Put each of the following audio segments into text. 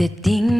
the thing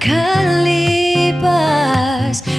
Pagkalipas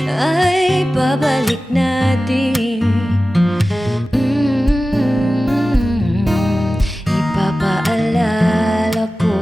ay babalik na din mm -hmm. Ipapaalala ko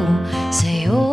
sa'yo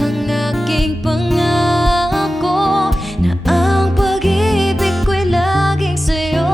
Ang aking pangako Na ang pag-ibig ko'y laging sa'yo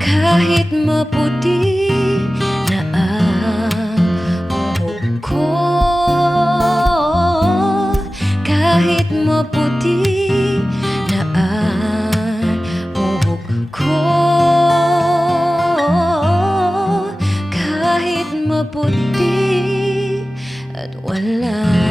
Kahit maputi kahit maputi na ang buhok ko. Kahit maputi at wala